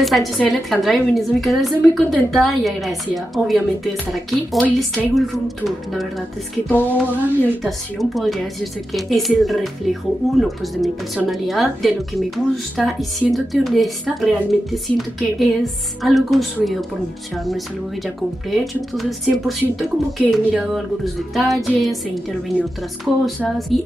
¿cómo están? Yo soy Alejandra, bienvenidos a mi canal, estoy muy contenta y agradecida obviamente de estar aquí. Hoy les traigo el room tour, la verdad es que toda mi habitación podría decirse que es el reflejo uno pues de mi personalidad, de lo que me gusta y siéndote honesta, realmente siento que es algo construido por mí, o sea, no es algo que ya compré hecho, entonces 100% como que he mirado algunos detalles, he intervenido otras cosas y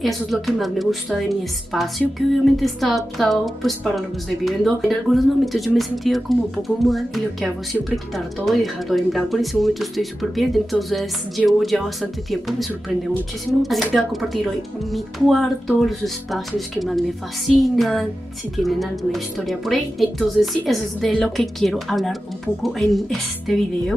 eso es lo que más me gusta de mi espacio, que obviamente está adaptado pues para lo que estoy viviendo. En algunos momentos yo me he sentido como poco muda y lo que hago es siempre quitar todo y dejar todo en blanco. En ese momento estoy súper bien, entonces llevo ya bastante tiempo, me sorprende muchísimo. Así que te voy a compartir hoy mi cuarto, los espacios que más me fascinan, si tienen alguna historia por ahí. Entonces sí, eso es de lo que quiero hablar un poco en este video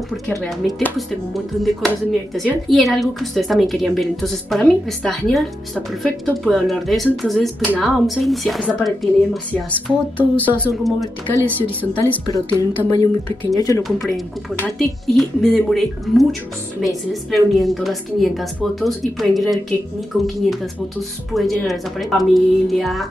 porque realmente pues tengo un montón de cosas en mi habitación y era algo que ustedes también querían ver. Entonces para mí está genial, está perfecto, puedo hablar de eso. Entonces pues nada, vamos a iniciar. Esta pared tiene demasiadas fotos, todas son como verticales y horizontales, pero tienen un tamaño muy pequeño. Yo lo compré en Cuponatic y me demoré muchos meses reuniendo las 500 fotos y pueden creer que ni con 500 fotos puede llenar esa pared. Familia,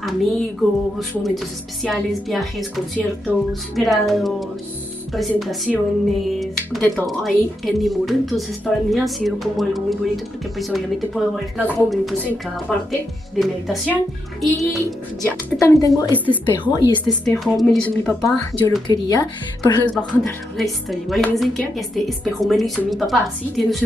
amigos, momentos especiales, viajes, conciertos, grados presentaciones, de todo ahí en mi muro. Entonces para mí ha sido como algo muy bonito porque pues obviamente puedo ver los momentos en cada parte de mi habitación. Y ya, también tengo este espejo y este espejo me lo hizo mi papá, yo lo quería, pero les voy a contar la historia. Imagínense que este espejo me lo hizo mi papá, sí, tiene su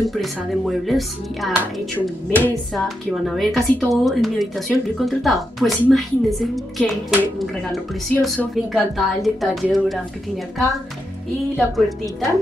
empresa de muebles y ha hecho mi mesa, que van a ver casi todo en mi habitación, lo he contratado. Pues imagínense que fue un regalo precioso, me encanta el detalle dorado que tiene acá y la puertita.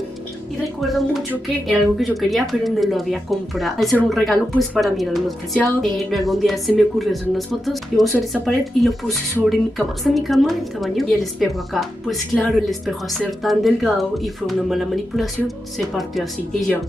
Y recuerdo mucho que era algo que yo quería pero no lo había comprado. Al ser un regalo pues para mí era lo más preciado. Eh, luego un día se me ocurrió hacer unas fotos. Y a usar esa pared y lo puse sobre mi cama. Hasta mi cama el tamaño. Y el espejo acá. Pues claro el espejo a ser tan delgado y fue una mala manipulación se partió así. Y yo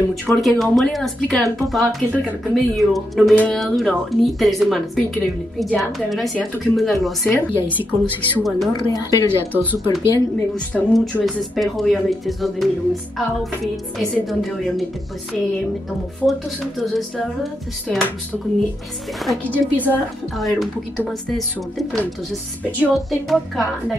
mucho. Porque cómo le va a explicar a mi papá que el regalo que me dio no me había durado ni tres semanas. Increíble. Y ya, de tú que mandarlo a hacer. Y ahí sí conocí su valor real. Pero ya todo súper bien. Me gusta mucho ese espejo. Obviamente es donde miro mis outfits. Es en donde obviamente pues eh, me tomo fotos. Entonces la verdad estoy a gusto con mi espejo. Aquí ya empieza a haber un poquito más de desorden. Pero entonces yo tengo acá la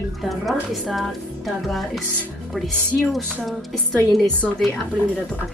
guitarra. Esta guitarra es preciosa. Estoy en eso de aprender a tocar.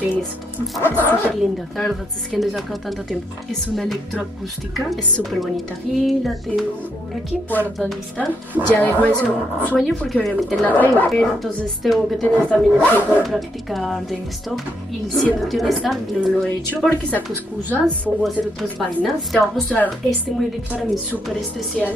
Es súper linda. La verdad es que no he sacado tanto tiempo. Es una electroacústica. Es súper bonita. Y la tengo por aquí, guardadita. Ya dejo un sueño porque obviamente la tengo. Pero entonces tengo que tener también el tiempo de practicar de esto. Y siéndote honesta, no lo he hecho porque saco excusas. Pongo a hacer otras vainas. Te voy a mostrar este mueble para mí súper especial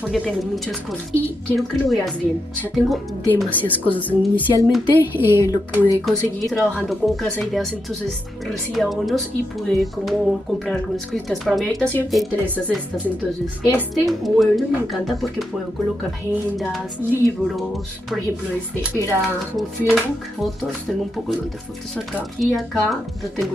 porque tengo muchas cosas y quiero que lo veas bien. O sea, tengo demasiadas cosas. Inicialmente eh, lo pude conseguir trabajando con Casa Ideas, entonces recibí abonos y pude como comprar algunas cositas para mi habitación, entre estas estas. Entonces, este mueble me encanta porque puedo colocar agendas, libros, por ejemplo, este era un fieldbook, fotos, tengo un poco de fotos acá y acá lo tengo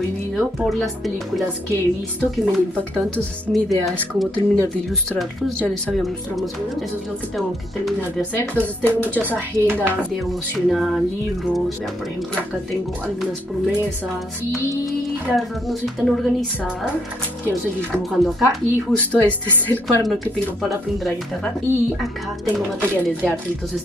dividido por las películas que he visto que me han impactado. Entonces, mi idea es como terminar de ilustrarlos. Ya les había mostrado eso es lo que tengo que terminar de hacer. Entonces tengo muchas agendas devocional, libros. Vean, por ejemplo, acá tengo algunas promesas. Y la verdad no soy tan organizada. Quiero seguir dibujando acá. Y justo este es el cuaderno que tengo para aprender a guitarra. Y acá tengo materiales de arte. Entonces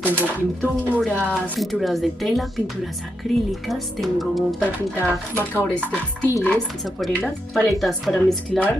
tengo pinturas, pinturas de tela, pinturas acrílicas. Tengo para pintar macabres textiles, acuarelas, paletas para mezclar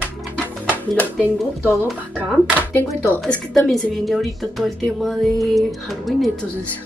lo tengo todo acá. Tengo de todo. Es que también se viene ahorita todo el tema de Halloween entonces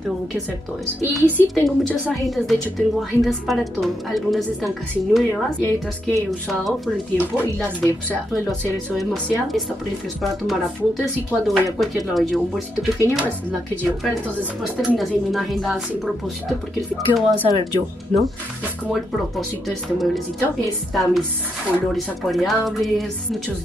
tengo que hacer todo eso. Y sí, tengo muchas agendas, de hecho tengo agendas para todo. Algunas están casi nuevas y hay otras que he usado por el tiempo y las dejo. O sea, suelo hacer eso demasiado. Esta, por ejemplo, es para tomar apuntes y cuando voy a cualquier lado llevo un bolsito pequeño, esa es la que llevo. Pero entonces pues termina siendo una agenda sin propósito porque el fin que voy a saber yo, ¿no? Es como el propósito de este mueblecito. Está mis colores acuareables, muchos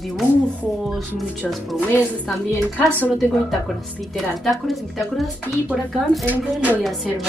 dibujos, muchas promesas también. Acá solo tengo bitácoras, literal, bitácoras, bitácoras y por acá lo voy a hacer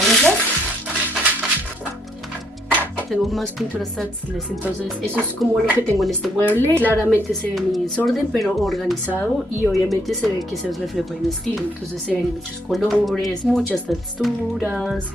tengo más pinturas textiles, entonces eso es como lo que tengo en este mueble. Claramente se ve mi desorden, pero organizado y obviamente se ve que se refleja en estilo, entonces se ven muchos colores, muchas texturas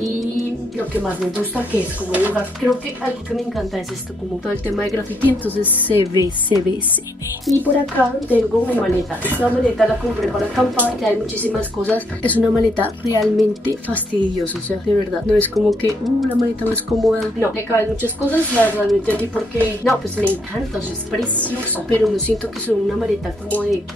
y lo que más me gusta que es como lugar, creo que algo que me encanta es esto, como todo el tema de graffiti, entonces se ve, se ve, se ve. Y por acá tengo mi maleta, esta maleta la compré para acampar, ya hay muchísimas cosas, es una maleta realmente fastidiosa, o sea, de verdad, no es como que, uh, la maleta más cómoda, no, le caben muchas cosas, la verdad no entendí porque, no, pues me encanta, es precioso, pero no siento que sea una maleta como de que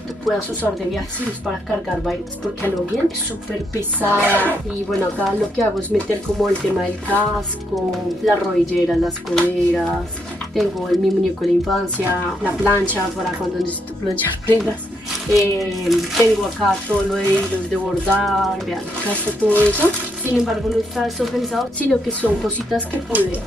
te puedas usar de viajes para cargar vainas, porque a lo bien es súper pesada, y bueno, acá lo que hago es meter como el tema del casco, las rodilleras, las coderas, tengo el, mi muñeco de la infancia, la plancha para cuando necesito planchar prendas. Eh, tengo acá todo lo de hilos de bordar, vean, acá está todo eso. Sin embargo, no está desorganizado, sino que son cositas que pude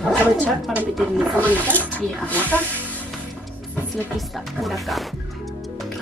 aprovechar para meter en esta maleta y aguantar. Es la que está por acá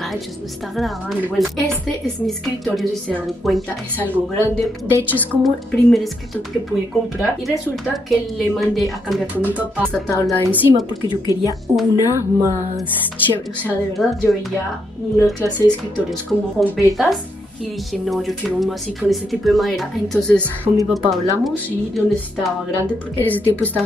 rayos, no está grabando. Bueno, este es mi escritorio, si se dan cuenta, es algo grande. De hecho, es como el primer escritorio que pude comprar. Y resulta que le mandé a cambiar con mi papá esta tabla de encima porque yo quería una más chévere. O sea, de verdad, yo veía una clase de escritorios como con vetas y dije no yo quiero uno así con este tipo de madera. Entonces con mi papá hablamos y lo necesitaba grande porque en ese tiempo estaba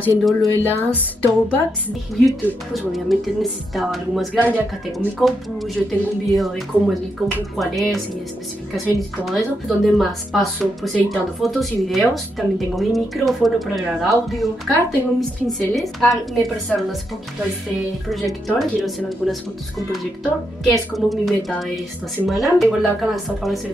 haciendo lo de las tote de YouTube pues obviamente necesitaba algo más grande. Acá tengo mi compu yo tengo un video de cómo es mi compu cuál es y especificaciones y todo eso donde más paso pues editando fotos y videos. También tengo mi micrófono para grabar audio. Acá tengo mis pinceles. Ah, me prestaron hace poquito este proyector. Quiero hacer algunas fotos con proyector que es como mi meta de esta semana. Tengo la canasta para hacer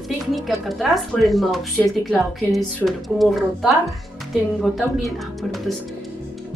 picnic acá atrás con el mouse y el teclado que suelo como rotar. Tengo también, ah pero pues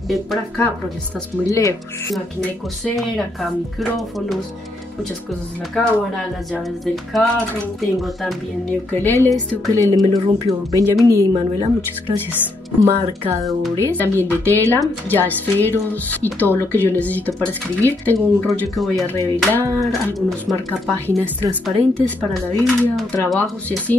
ven por acá porque estás muy lejos. Máquina de coser, acá micrófonos muchas cosas de la cámara, las llaves del carro. Tengo también mi ukelele, este ukelele me lo rompió Benjamin y Manuela, muchas gracias marcadores, también de tela, ya esferos y todo lo que yo necesito para escribir. Tengo un rollo que voy a revelar, algunos marcapáginas transparentes para la Biblia, trabajos y así.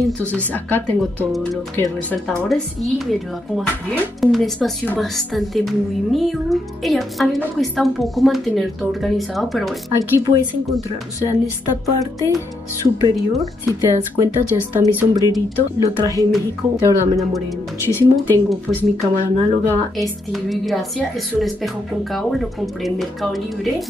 Entonces acá tengo todo lo que es resaltadores y me ayuda como a escribir. Un espacio bastante muy mío. Ya, a mí me cuesta un poco mantener todo organizado, pero bueno, aquí puedes encontrar, o sea, en esta parte superior, si te das cuenta, ya está mi sombrerito. Lo traje en México, de verdad me enamoré muchísimo. Tengo pues mi cámara análoga estilo y gracia es un espejo cóncavo lo compré en Mercado Libre.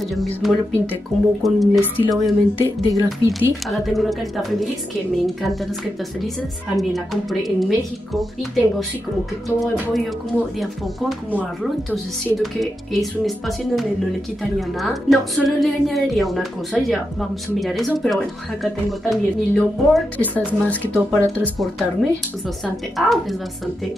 Yo mismo lo pinté como con un estilo obviamente de graffiti. Acá tengo una carita feliz que me encantan las caritas felices. También la compré en México y tengo así como que todo he podido como de a poco acomodarlo. Entonces siento que es un espacio en donde no le quitaría nada. No, solo le añadiría una cosa y ya vamos a mirar eso pero bueno, acá tengo también mi longboard esta es más que todo para transportarme. Es bastante, ah, es bastante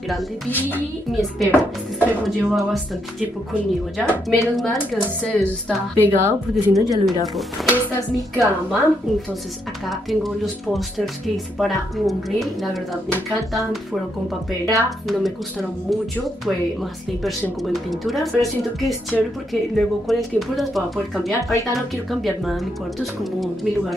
grande. y mi espejo. Este espejo lleva bastante tiempo conmigo ya. Menos mal, gracias a Dios está pegado porque si no ya lo hubiera roto. Esta es mi cama, entonces acá tengo los pósters que hice para un reel. La verdad me encantan, fueron con papel no me costaron mucho, fue más la inversión como en pinturas, pero siento que es chévere porque luego con el tiempo las voy a poder cambiar. Ahorita no quiero cambiar nada mi cuarto, es como mi lugar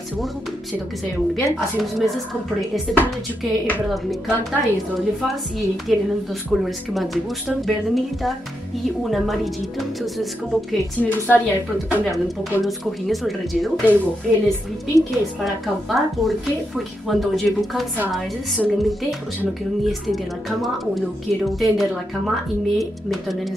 seguro, siento que se ve muy bien. Hace unos meses compré este peluche que en verdad me encanta, y es doble faz y tiene los dos colores que más le gustan, verde militar y un amarillito, entonces como que si me gustaría de pronto cambiarle un poco los cojines o el relleno. Tengo el sleeping que es para acampar, ¿por qué? Porque cuando llego cansada a veces solamente, o sea, no quiero ni extender la cama o no quiero tender la cama y me meto en el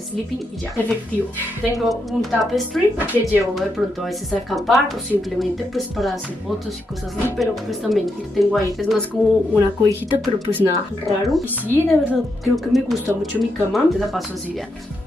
sleeping y ya, efectivo. Tengo un tapestry que llevo de pronto a veces a acampar o simplemente pues para hacer fotos y cosas así, pero pues también tengo ahí, es más como una cobijita, pero pues nada raro. Y sí, de verdad, creo que me gusta mucho mi cama, te la paso así, ya pero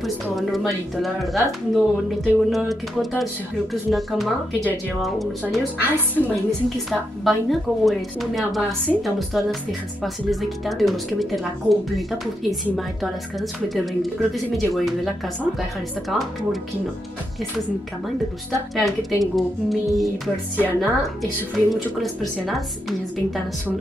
pues todo normalito la verdad. No, no tengo nada que contar. Creo que es una cama que ya lleva unos años. Ah sí imagínense que esta vaina como es una base damos todas las tejas fáciles de quitar. Tenemos que meterla completa por encima de todas las casas. Fue terrible. Creo que se me llegó a ir de la casa. Voy a dejar esta cama porque no. Esta es mi cama y me gusta. Vean que tengo mi persiana. He sufrido mucho con las persianas las ventanas son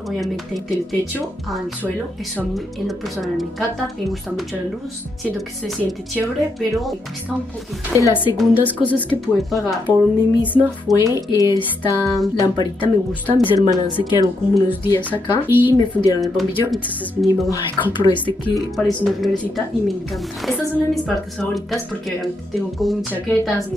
obviamente del techo al suelo. Eso a mí en lo personal me encanta. Me gusta mucho la luz. Siento que se siente chévere, pero me cuesta un poquito. De las segundas cosas que pude pagar por mí misma fue esta lamparita, me gusta. Mis hermanas se quedaron como unos días acá y me fundieron el bombillo. Entonces mi mamá me compró este que parece una florecita y me encanta. Esta es una de mis partes favoritas porque tengo como mis chaquetas, mi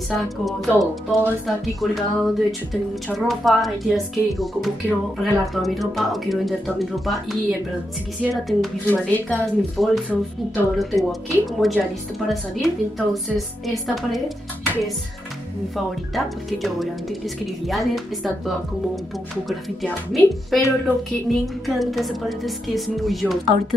saco, todo. Todo está aquí colgado. De hecho tengo mucha ropa. Hay días que digo como quiero regalar toda mi ropa o quiero vender toda mi ropa y en verdad si quisiera tengo mis maletas, mis bolsos y todo lo tengo aquí como ya listo salir. Entonces esta pared es mi favorita porque yo obviamente escribí Allen, está toda como un poco grafiteada por mí pero lo que me encanta esa pared es que es muy yo. Ahorita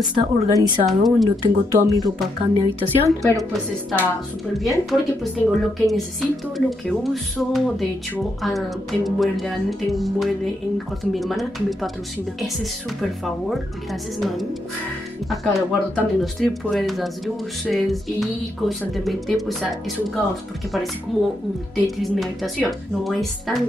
está organizado, no tengo toda mi ropa acá en mi habitación pero pues está súper bien porque pues tengo lo que necesito, lo que uso de hecho ah, tengo, un mueble, tengo un mueble en el cuarto de mi hermana que me patrocina. Ese es súper favor, gracias mami. Acá guardo también los trípodes, las luces y constantemente pues ah, es un caos porque parece como un Tetris mi habitación. No es tan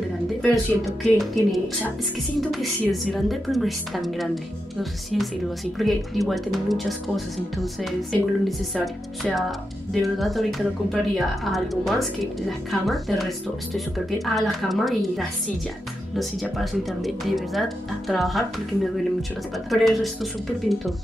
grande, pero siento que tiene, o sea, es que siento que sí es grande, pero no es tan grande. No sé si decirlo así, porque igual tengo muchas cosas, entonces tengo lo necesario. O sea, de verdad ahorita no compraría algo más que la cama. De resto estoy súper bien. Ah, la cama y la silla la silla para sentarme de verdad a trabajar porque me duele mucho la espalda. Pero el resto súper bien todo.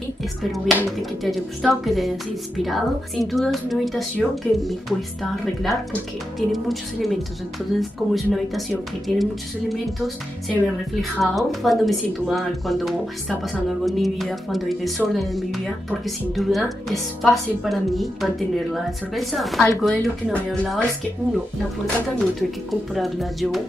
Y espero obviamente que te haya gustado, que te hayas inspirado. Sin duda es una habitación que me cuesta arreglar porque tiene muchos elementos. Entonces, como es una habitación que tiene muchos elementos, se ve reflejado cuando me siento mal, cuando está pasando algo en mi vida, cuando hay desorden en mi vida, porque sin duda es fácil para mí mantenerla desorganizada. Algo de lo que no había hablado es que uno, la puerta también tuve que comprarla yo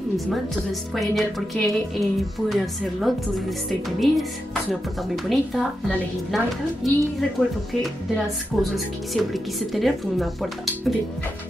misma. Entonces, fue genial porque eh, pude hacerlo, entonces estoy feliz. Es una puerta muy bonita, la elegí blanca y recuerdo que de las cosas que siempre quise tener fue una puerta. En fin,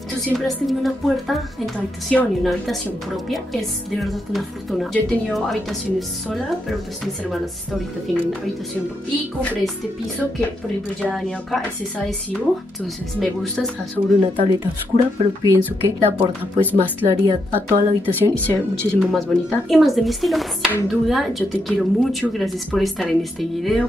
tú siempre has tenido una puerta en tu habitación y una habitación propia es de verdad una fortuna. Yo he tenido habitaciones sola, pero pues mis hermanas hasta ahorita tienen habitación propia. Y compré este piso que por ejemplo ya tenía acá, es ese adhesivo, entonces me gusta, está sobre una tableta oscura, pero pienso que le aporta pues más claridad a toda la habitación y se ve muchísimo más bonita y más de mi estilo. Sin duda, yo te quiero mucho, gracias por estar en este video,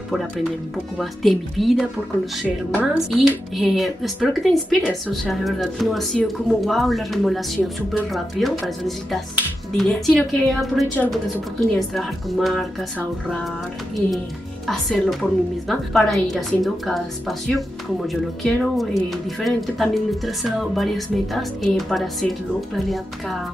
por aprender un poco más de mi vida, por conocer más y eh, espero que te inspires, o sea, de verdad no ha sido como wow, la remolación súper rápido, para eso necesitas dinero, sino que aprovechar algunas oportunidades, trabajar con marcas, ahorrar y hacerlo por mí misma para ir haciendo cada espacio como yo lo quiero, eh, diferente. También me he trazado varias metas eh, para hacerlo realidad cada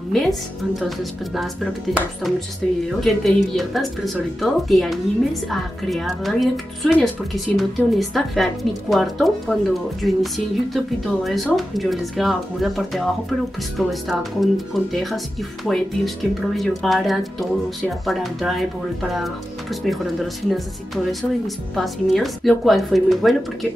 mes. Entonces, pues nada, espero que te haya gustado mucho este video, que te diviertas, pero sobre todo te animes a crear la vida que tú sueñas, porque siéndote honesta, vean, mi cuarto, cuando yo inicié YouTube y todo eso, yo les grababa como la parte de abajo, pero pues todo estaba con, con tejas y fue Dios quien proveyó para todo, o sea, para el drywall, para pues mejorando las finanzas y todo eso de mis papás y mías, lo cual fue muy bueno porque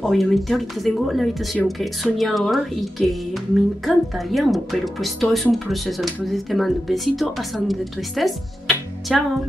obviamente ahorita tengo la habitación que soñaba y que me encanta y amo, pero pues todo es un proceso, entonces te mando un besito hasta donde tú estés. Chao.